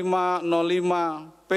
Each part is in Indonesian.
505P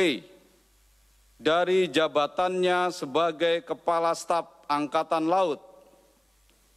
dari jabatannya sebagai Kepala Staf Angkatan Laut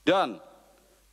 dan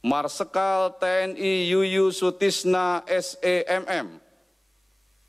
Marsikal TNI Yuyu Sutisna SEMM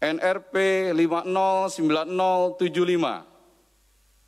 NRP 509075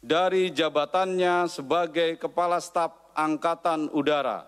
dari jabatannya sebagai Kepala Staf Angkatan Udara.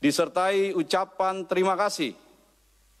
Disertai ucapan terima kasih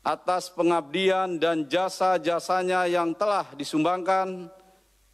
atas pengabdian dan jasa-jasanya yang telah disumbangkan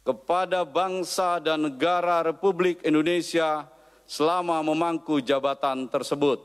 kepada bangsa dan negara Republik Indonesia selama memangku jabatan tersebut.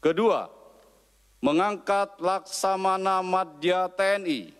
Kedua, mengangkat Laksamana Madya TNI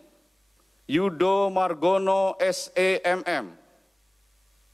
Yudo Margono SEMM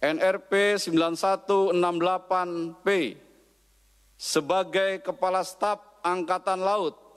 NRP 9168P sebagai Kepala Staf Angkatan Laut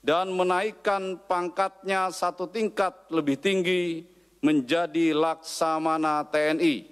dan menaikkan pangkatnya satu tingkat lebih tinggi menjadi Laksamana TNI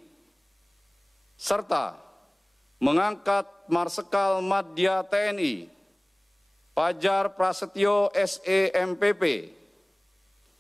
serta mengangkat Marsikal Madya TNI Pajar Prasetyo SEMPP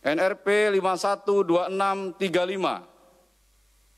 NRP 512635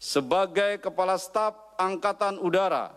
sebagai Kepala Staf Angkatan Udara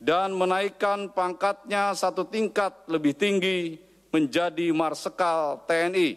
dan menaikkan pangkatnya satu tingkat lebih tinggi menjadi Marsekal TNI.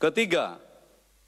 Ketiga,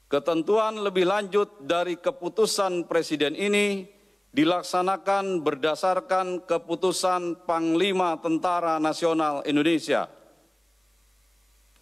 ketentuan lebih lanjut dari keputusan Presiden ini dilaksanakan berdasarkan keputusan Panglima Tentara Nasional Indonesia.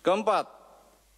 Keempat,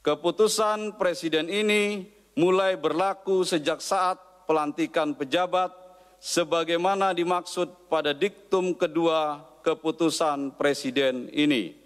keputusan Presiden ini mulai berlaku sejak saat pelantikan pejabat sebagaimana dimaksud pada diktum kedua keputusan Presiden ini.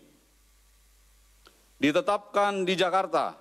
Ditetapkan di Jakarta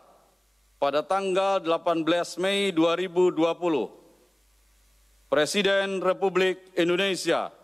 pada tanggal 18 Mei 2020, Presiden Republik Indonesia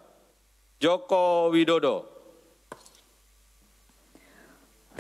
Joko Widodo.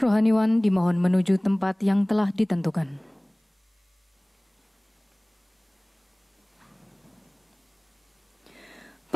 Rohaniwan dimohon menuju tempat yang telah ditentukan.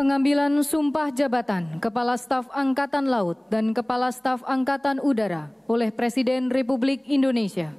Pengambilan sumpah jabatan Kepala Staf Angkatan Laut dan Kepala Staf Angkatan Udara oleh Presiden Republik Indonesia.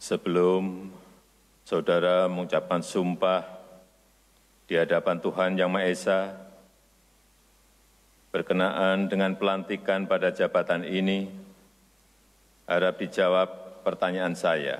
Sebelum saudara mengucapkan sumpah di hadapan Tuhan Yang Maha Esa, Berkenaan dengan pelantikan pada jabatan ini, harap dijawab pertanyaan saya.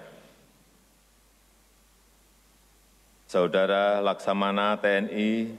Saudara Laksamana TNI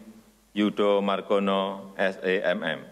Yudo Margono SEMM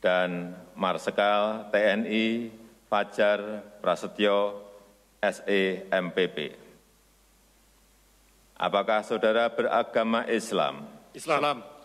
dan Marsekal TNI Fajar Prasetyo SEMPP. Apakah saudara beragama Islam? Islam.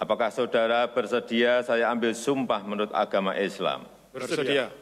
Apakah saudara bersedia saya ambil sumpah menurut agama Islam? Bersedia.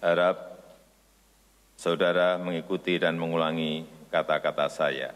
Harap saudara mengikuti dan mengulangi kata-kata saya.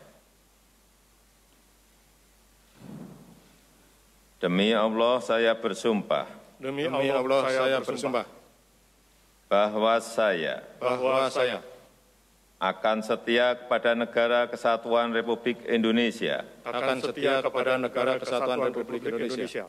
Demi Allah saya bersumpah. Demi Allah saya bersumpah. Bahwa saya. Bahwa saya akan setia kepada negara kesatuan Republik Indonesia. Akan setia kepada negara kesatuan Republik Indonesia.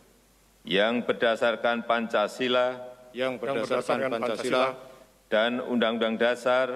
Yang berdasarkan Pancasila yang berdasarkan Pancasila dan Undang-Undang Dasar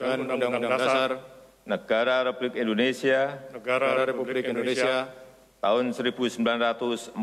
dan Undang-Undang Dasar Negara Republik Indonesia Negara Republik Indonesia tahun 1945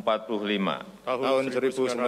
tahun 1945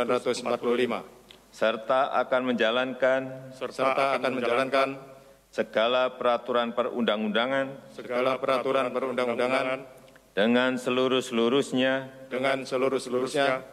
serta akan menjalankan serta akan menjalankan segala peraturan perundang-undangan segala peraturan perundang-undangan dengan seluruh-seluruhnya dengan seluruh-seluruhnya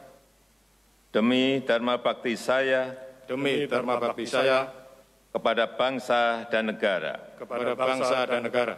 demi dharma bakti saya demi dharma bakti saya kepada bangsa dan negara. kepada bangsa dan negara.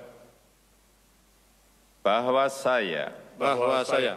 Bahwa saya bahwa saya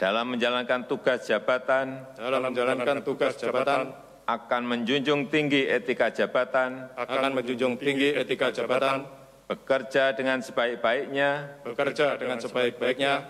dalam menjalankan tugas jabatan dalam menjalankan tugas jabatan akan menjunjung tinggi etika jabatan, akan menjunjung tinggi etika jabatan, bekerja dengan sebaik-baiknya, bekerja dengan sebaik-baiknya,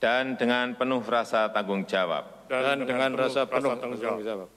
dan dengan penuh rasa tanggung jawab. Dan dengan rasa penuh tanggung jawab.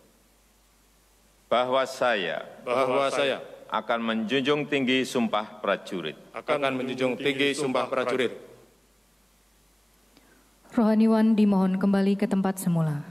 Bahwa saya, bahwa saya akan menjunjung tinggi sumpah prajurit. akan menjunjung tinggi sumpah prajurit. Rohaniwan dimohon kembali ke tempat semula.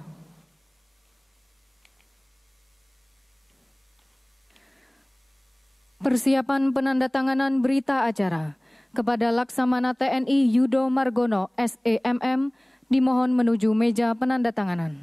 Persiapan penandatanganan berita acara kepada Laksamana TNI Yudo Margono SEMM dimohon menuju meja penandatanganan.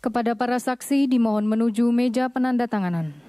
Kepada para saksi dimohon menuju meja penandatanganan.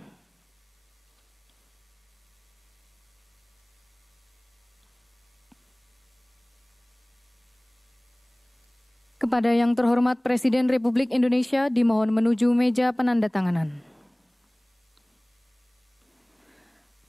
Kepada yang terhormat Presiden Republik Indonesia dimohon menuju meja penandatanganan.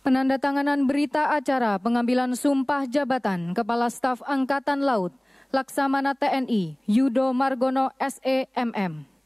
Penandatanganan berita acara pengambilan sumpah jabatan Kepala Staf Angkatan Laut Laksamana TNI Yudo Margono SEMM.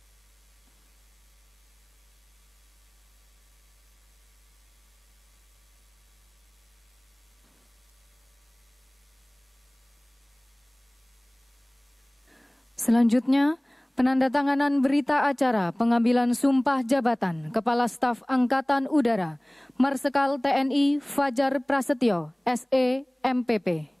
Selanjutnya, penandatanganan berita acara pengambilan sumpah jabatan Kepala Staf Angkatan Udara Marsikal TNI Fajar Prasetyo, SE, MPP.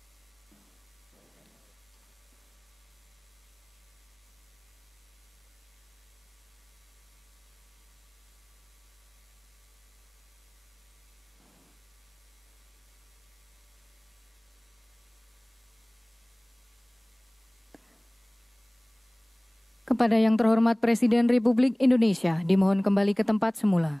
Kepada yang terhormat Presiden Republik Indonesia, dimohon kembali ke tempat semula.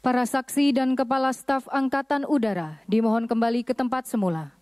Para saksi dan kepala staf Angkatan Udara dimohon kembali ke tempat semula.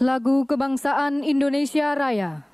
Lagu Kebangsaan Indonesia Raya.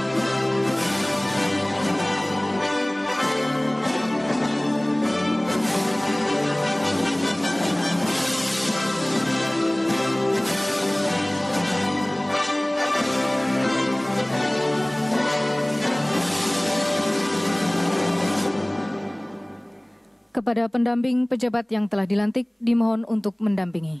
Kepada pendamping pejabat yang telah dilantik, dimohon untuk mendampingi.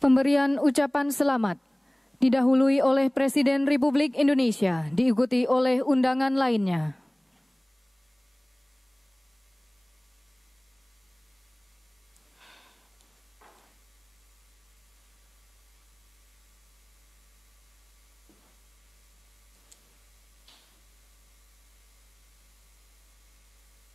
Pemberian ucapan selamat didahului oleh Presiden Republik Indonesia, diikuti oleh undangan lainnya.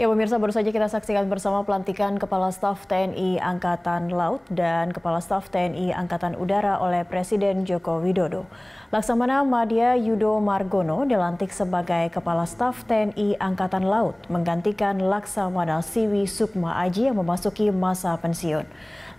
Ya pemirsa baru saja kita saksikan bersama pelantikan Kepala Staf TNI Angkatan Laut dan Kepala Staf TNI Angkatan Udara oleh Presiden Joko Widodo. Laksamana Madya Yudo Margono dilantik sebagai Kepala Staf TNI Angkatan Laut menggantikan Laksamana Siwi Sukma Aji yang memasuki masa pensiun.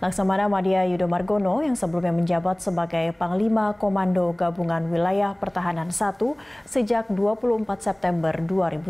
Laksamana Madya Yudo Margono yang sebelumnya menjabat sebagai Panglima Komando Gabungan Wilayah Pertahanan 1 sejak 24 September 2019.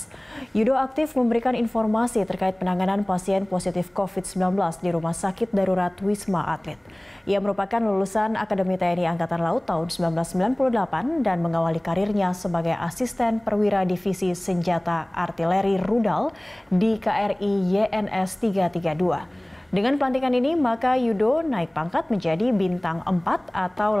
Yudo aktif memberikan informasi terkait penanganan pasien positif COVID-19 di Rumah Sakit Darurat Wisma Atlet. Ia merupakan lulusan Akademi TNI Angkatan Laut tahun 1998 dan mengawali karirnya sebagai asisten perwira divisi senjata artileri rudal di KRI YNS 332. Dengan pelantikan ini, maka Yudo naik pangkat menjadi bintang 4 atau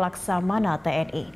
Laksamana TNI.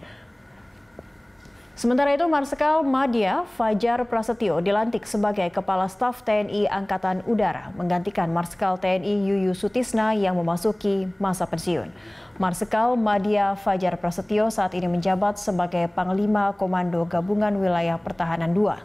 Sementara itu, Marsikal Madya Fajar Prasetyo dilantik sebagai Kepala Staf TNI Angkatan Udara, menggantikan Marsikal TNI Yuyu Sutisna yang memasuki masa pensiun. Marsikal Madya Fajar Prasetyo saat ini menjabat sebagai Panglima Komando Gabungan Wilayah Pertahanan II.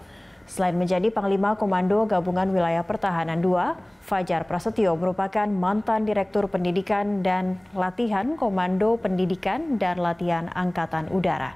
Selain menjadi Panglima Komando Gabungan Wilayah Pertahanan II, Fajar Prasetyo merupakan mantan Direktur Pendidikan dan Latihan Komando Pendidikan dan Latihan Angkatan Udara.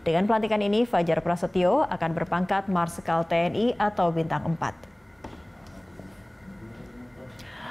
Dengan pelantikan ini, Fajar Prasetyo akan berpangkat Marsikal TNI atau Bintang 4.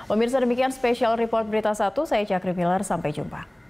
Pemirsa demikian spesial report berita satu, saya Cakri Miller, sampai jumpa.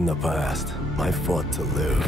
In the past, I fought to live.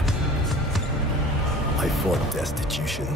I fought destitution,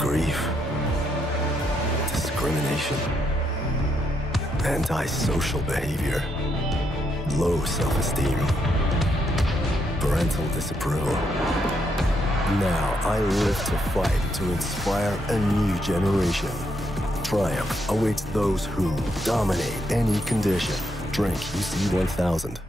grief, discrimination, antisocial behavior, low self-esteem, parental disapproval. Now I live to fight to inspire a new generation. Triumph awaits those who dominate any condition. Drink UC 1000.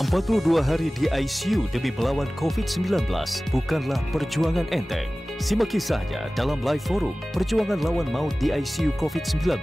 42 hari di ICU demi melawan COVID-19 bukanlah perjuangan enteng. Simak kisahnya dalam live forum Perjuangan Lawan Maut di ICU COVID-19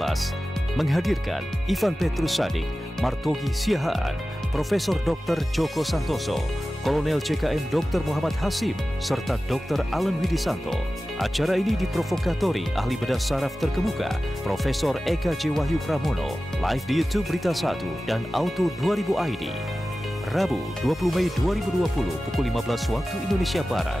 menghadirkan Ivan Petrus Sadik, Martogi Siahaan, Profesor Dr. Joko Santoso, Kolonel CKM Dr. Muhammad Hasim, serta Dr. Alan Widisanto. Acara ini diprovokatori ahli bedah saraf terkemuka, Profesor Eka J. Wahyu Pramono, live di YouTube Berita 1 dan Auto 2000 ID. Rabu 20 Mei 2020 pukul 15 waktu Indonesia Barat.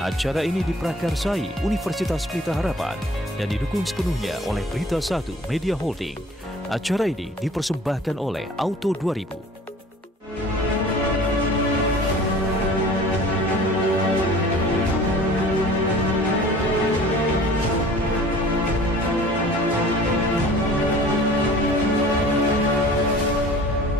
Acara ini diprakarsai Universitas Pelita Harapan dan didukung sepenuhnya oleh Berita 1 Media Holding. Acara ini dipersembahkan oleh Auto 2000.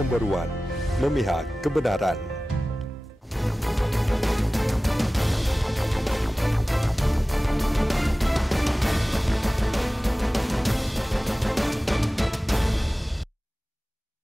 Pembaruan, memihak kebenaran.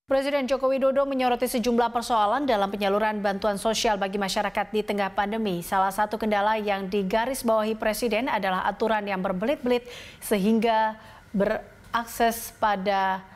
Presiden Joko Widodo menyoroti sejumlah persoalan dalam penyaluran bantuan sosial bagi masyarakat di tengah pandemi. Salah satu kendala yang digarisbawahi Presiden adalah aturan yang berbelit-belit sehingga berakses pada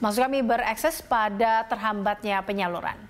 maksud kami berakses pada terhambatnya penyaluran.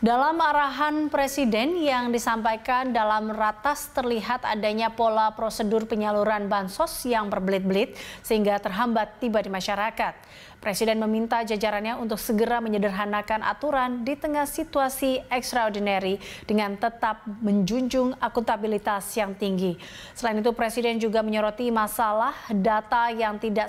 Dalam arahan Presiden yang disampaikan dalam ratas terlihat adanya pola prosedur penyaluran bansos yang berbelit-belit sehingga terhambat tiba di masyarakat. Presiden meminta jajarannya untuk segera menyederhanakan aturan di tengah situasi extraordinary dengan tetap menjunjung akuntabilitas yang tinggi. Selain itu Presiden juga menyoroti masalah data yang tidak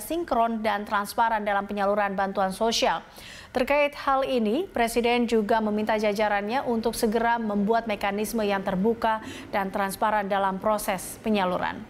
sinkron dan transparan dalam penyaluran bantuan sosial. Terkait hal ini, Presiden juga meminta jajarannya untuk segera membuat mekanisme yang terbuka dan transparan dalam proses penyaluran.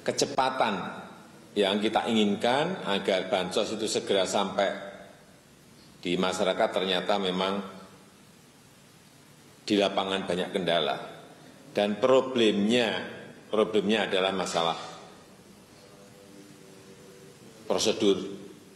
Kecepatan yang kita inginkan agar bansos itu segera sampai di masyarakat ternyata memang di lapangan banyak kendala. Dan problemnya, problemnya adalah masalah prosedur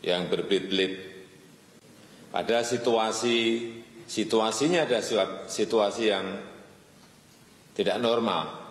yang berbelit-belit. Pada situasi situasinya ada situasi yang tidak normal.